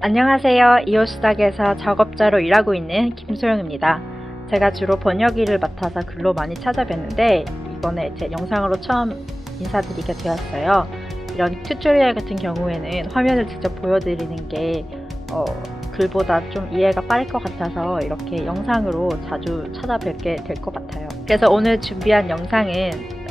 안녕하세요. 이오스닥에서 작업자로 일하고 있는 김소영입니다. 제가 주로 번역 일을 맡아서 글로 많이 찾아뵀는데 이번에 제 영상으로 처음 인사드리게 되었어요. 이런 튜토리얼 같은 경우에는 화면을 직접 보여드리는 게 어, 글보다 좀 이해가 빠를 것 같아서 이렇게 영상으로 자주 찾아뵙게 될 것 같아요. 그래서 오늘 준비한 영상은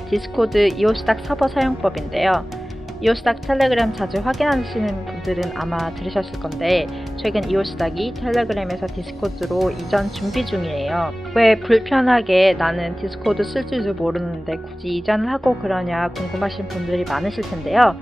디스코드 이오스닥 서버 사용법인데요. 이오스닥 텔레그램 자주 확인하시는 분들은 아마 들으셨을 건데 최근 이오스닥이 텔레그램에서 디스코드로 이전 준비 중이에요. 왜 불편하게 나는 디스코드 쓸 줄도 모르는데 굳이 이전을 하고 그러냐 궁금하신 분들이 많으실 텐데요.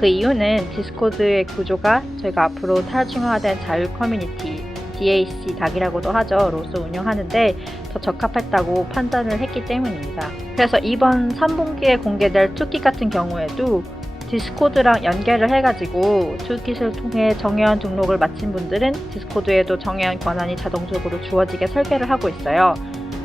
그 이유는 디스코드의 구조가 저희가 앞으로 탈중화된 자율 커뮤니티 DAC 닥이라고도 하죠. 로서 운영하는데 더 적합했다고 판단을 했기 때문입니다. 그래서 이번 3분기에 공개될 툴킷 같은 경우에도 디스코드랑 연결을 해가지고 툴킷을 통해 정회원 등록을 마친 분들은 디스코드에도 정회원 권한이 자동적으로 주어지게 설계를 하고 있어요.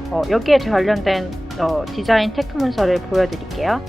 어, 여기에 관련된 어, 디자인 테크 문서를 보여드릴게요.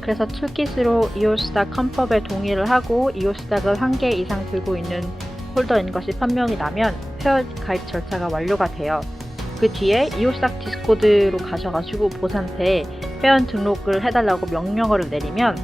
그래서 툴킷으로 이오스닥 컴법에 동의를 하고 이오스닥을 한 개 이상 들고 있는 홀더인 것이 판명이 나면 회원 가입 절차가 완료가 돼요. 그 뒤에 이오스닥 디스코드로 가셔가지고 보상태 회원 등록을 해달라고 명령어를 내리면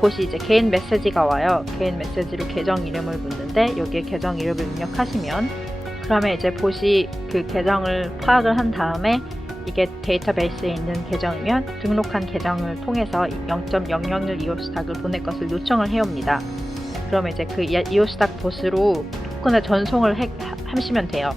보시 이제 개인 메시지가 와요. 개인 메시지로 계정 이름을 묻는데 여기에 계정 이름을 입력하시면 그러면 이제 보시 그 계정을 파악을 한 다음에 이게 데이터베이스에 있는 계정이면 등록한 계정을 통해서 0.001 이오스닥을 보낼 것을 요청을 해옵니다. 그러면 이제 그 이오스닥 보스로 토큰을 전송을 해, 하시면 돼요.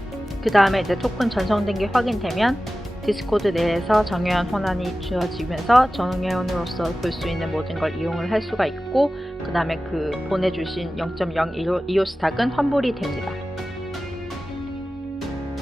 그 다음에 이제 토큰 전송된 게 확인되면 디스코드 내에서 정회원 권한이 주어지면서 정회원으로서 볼 수 있는 모든 걸 이용을 할 수가 있고 그 다음에 그 보내주신 0.01 이오스닥은 환불이 됩니다.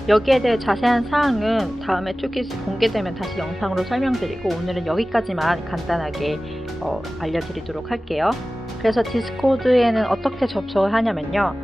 여기에 대해 자세한 사항은 다음에 툴킷이 공개되면 다시 영상으로 설명드리고 오늘은 여기까지만 간단하게 어, 알려드리도록 할게요. 그래서 디스코드에는 어떻게 접속을 하냐면요.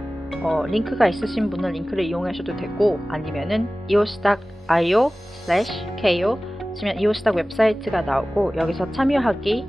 어, 링크가 있으신 분은 링크를 이용하셔도 되고 아니면은 eostak.io ko 치면 eostak 웹사이트가 나오고 여기서 참여하기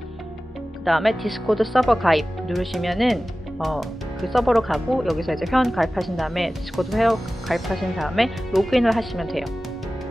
그 다음에 디스코드 서버 가입 누르시면은 어, 그 서버로 가고 여기서 이제 회원 가입하신 다음에 디스코드 회원 가입하신 다음에 로그인을 하시면 돼요.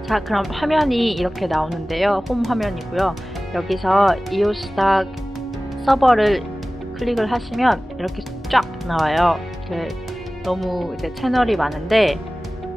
자 그럼 화면이 이렇게 나오는데요. 홈 화면이고요. 여기서 eostak 서버를 클릭을 하시면 이렇게 쫙 나와요. 그 너무 이제 채널이 많은데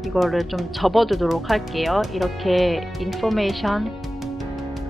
이거를 좀 접어두도록 할게요. 이렇게 인포메이션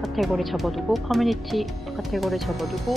카테고리 접어두고 커뮤니티 카테고리 접어두고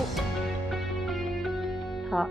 다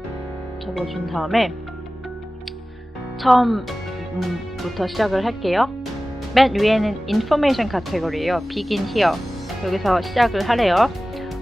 접어준 다음에 처음부터 시작을 할게요. 맨 위에는 인포메이션 카테고리예요. begin here 여기서 시작을 하래요.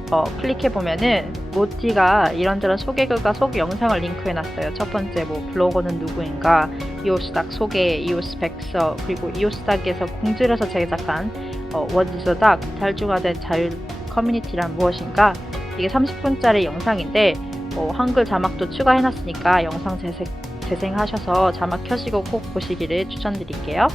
어, 클릭해 보면은 모티가 이런저런 소개글과 소개 영상을 링크해 놨어요. 첫 번째 뭐 블로거는 누구인가, 이오스닥 소개, 이오스 백서, 그리고 이오스닥에서 공들여서 제작한 어, Duck, 달중화된 자율 커뮤니티란 무엇인가 이게 30분짜리 영상인데 어, 한글 자막도 추가해 놨으니까 영상 재생, 재생하셔서 자막 켜시고 꼭 보시기를 추천드릴게요.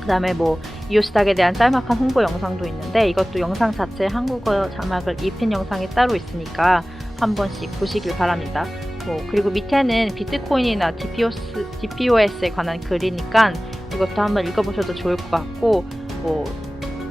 그 다음에 뭐 이오스닥에 대한 짤막한 홍보 영상도 있는데 이것도 영상 자체에 한국어 자막을 입힌 영상이 따로 있으니까 한 번씩 보시길 바랍니다. 뭐 그리고 밑에는 비트코인이나 DPOS, DPOS에 관한 글이니까 이것도 한번 읽어보셔도 좋을 것 같고 뭐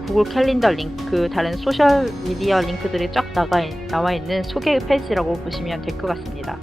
구글 캘린더 링크, 다른 소셜 미디어 링크들이 쫙 나가, 나와 있는 소개 페이지라고 보시면 될 것 같습니다.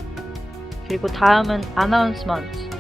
그리고 다음은 아나운스먼트,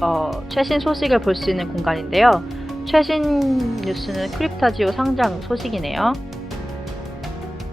어, 최신 소식을 볼 수 있는 공간인데요. 최신 뉴스는 크립타지오 상장 소식이네요.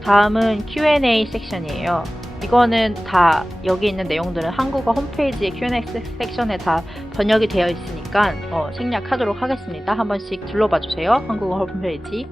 다음은 Q&A 섹션이에요. 이거는 다 여기 있는 내용들은 한국어 홈페이지의 Q&A 섹션에 다 번역이 되어 있으니까 어, 생략하도록 하겠습니다. 한 번씩 둘러봐 주세요. 한국어 홈페이지.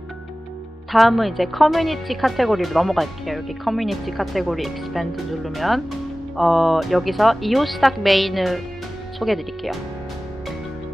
다음은 이제 커뮤니티 카테고리로 넘어갈게요. 여기 커뮤니티 카테고리 익스펜드 누르면 어, 여기서 이오스닥 메인을 소개해 드릴게요.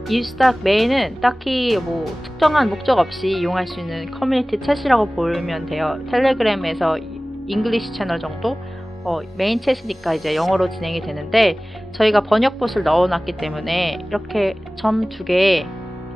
이스닥 메인은 딱히 뭐 특정한 목적 없이 이용할 수 있는 커뮤니티 챗이라고 보면 돼요. 텔레그램에서 잉글리시 채널 정도? 어, 메인 챗이니까 이제 영어로 진행이 되는데 저희가 번역봇을 넣어놨기 때문에 이렇게 점 두 개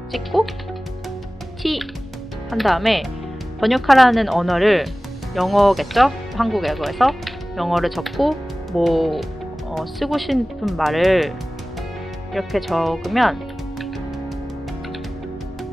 찍고 T 한 다음에 번역하라는 언어를 영어겠죠? 한국에서 영어를 적고 뭐 어, 쓰고 싶은 말을 이렇게 적으면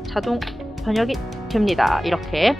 자동 번역이 됩니다. 이렇게.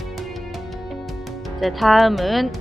이제 다음은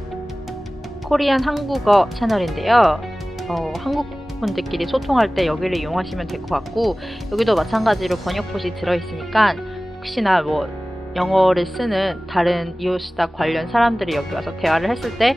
코리안 한국어 채널인데요. 어, 한국 분들끼리 소통할 때 여기를 이용하시면 될 것 같고 여기도 마찬가지로 번역봇이 들어있으니까 혹시나 뭐 영어를 쓰는 다른 이웃수다 관련 사람들이 여기 와서 대화를 했을 때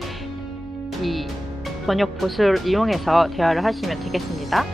이 번역봇을 이용해서 대화를 하시면 되겠습니다.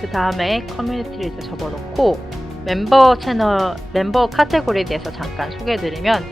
그 다음에 커뮤니티를 이제 접어놓고 멤버 채널, 멤버 카테고리에 대해서 잠깐 소개해드리면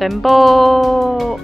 멤버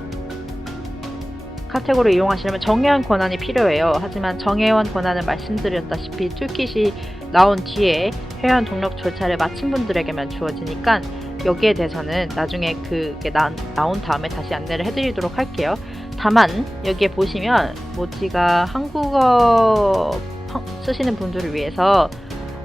카테고리 이용하시려면 정회원 권한이 필요해요. 하지만 정회원 권한은 말씀드렸다시피 툴킷이 나온 뒤에 회원 등록 절차를 마친 분들에게만 주어지니까 여기에 대해서는 나중에 그게 나, 나온 다음에 다시 안내를 해드리도록 할게요. 다만 여기에 보시면 모지가 한국어 한- 쓰시는 분들을 위해서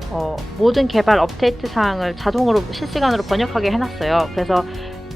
어, 모든 개발 업데이트 사항을 자동으로 실시간으로 번역하게 해놨어요. 그래서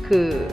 그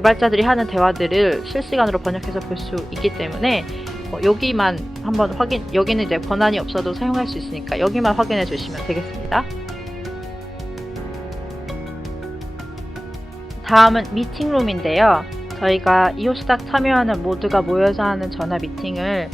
개발자들이 하는 대화들을 실시간으로 번역해서 볼 수 있기 때문에 어, 여기만 한번 확인, 여기는 이제 권한이 없어도 사용할 수 있으니까 여기만 확인해 주시면 되겠습니다. 다음은 미팅룸인데요. 저희가 이호스닥 참여하는 모두가 모여서 하는 전화 미팅을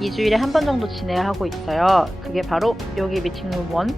2주일에 한 번 정도 진행하고 있어요. 그게 바로 여기 미팅룸 1.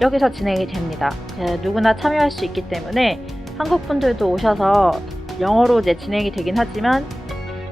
여기서 진행이 됩니다. 예, 누구나 참여할 수 있기 때문에 한국 분들도 오셔서 영어로 이제 진행이 되긴 하지만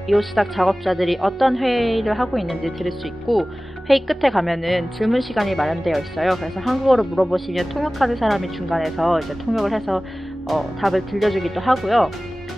이호스닥 작업자들이 어떤 회의를 하고 있는지 들을 수 있고 회의 끝에 가면은 질문 시간이 마련되어 있어요. 그래서 한국어로 물어보시면 통역하는 사람이 중간에서 이제 통역을 해서 어, 답을 들려주기도 하고요.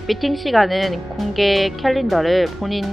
미팅 시간은 공개 캘린더를 본인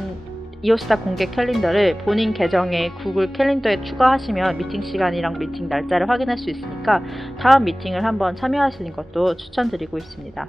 이오스타 공개 캘린더를 본인 계정의 구글 캘린더에 추가하시면 미팅 시간이랑 미팅 날짜를 확인할 수 있으니까 다음 미팅을 한번 참여하시는 것도 추천드리고 있습니다.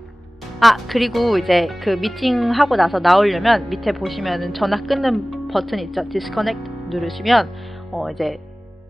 아 그리고 이제 그 미팅 하고 나서 나오려면 밑에 보시면은 전화 끊는 버튼 있죠 디스커넥트 누르시면 어 이제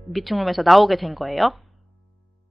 미팅룸에서 나오게 된 거예요.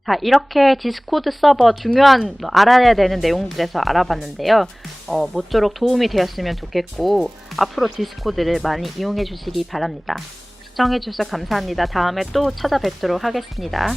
자 이렇게 디스코드 서버 중요한 알아야 되는 내용들에서 알아봤는데요. 어, 모쪼록 도움이 되었으면 좋겠고 앞으로 디스코드를 많이 이용해 주시기 바랍니다. 시청해 주셔서 감사합니다. 다음에 또 찾아뵙도록 하겠습니다.